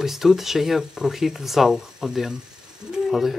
Ось тут ще є прохід в зал один. Але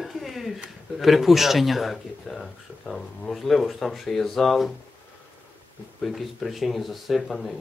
Такі Припущення. всякі, так, що там, можливо, що там ще є зал, по якійсь причині засипаний.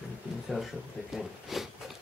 До кінця що таке.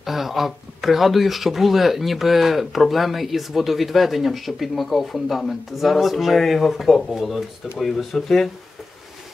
А пригадую, що були ніби проблеми із водовідведенням, що підмакав фундамент. Зараз ну, от уже... ми його вкопували от з такої висоти.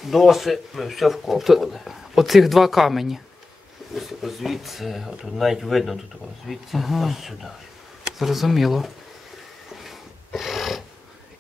Доси ми все вкопували. Оцих два камені. Ось, звідси, от, навіть видно тут, ось звідси, Ага. ось сюди. Зрозуміло.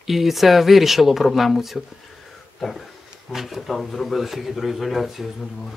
І це вирішило проблему цю. Так. Ми ще там зробили ще гідроізоляцію з надвору.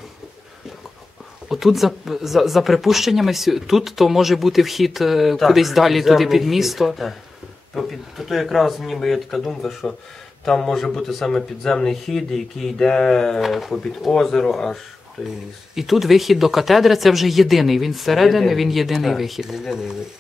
Отут за, за, за припущеннями, тут то може бути вхід е, Так, кудись далі, туди підземний під хід, місто. Так. То, під, то, то якраз ніби є така думка, що там може бути саме підземний хід, який йде попід озеро аж в той ліс. І тут вихід до катедри це вже єдиний. Він зсередини, Єдиний. він єдиний Так, вихід. Єдиний вихід.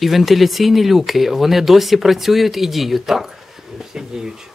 І вентиляційні люки, вони досі працюють і діють, так? І всі діючі.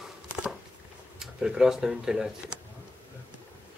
Прекрасна вентиляція.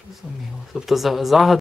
Зрозуміло. Тобто загад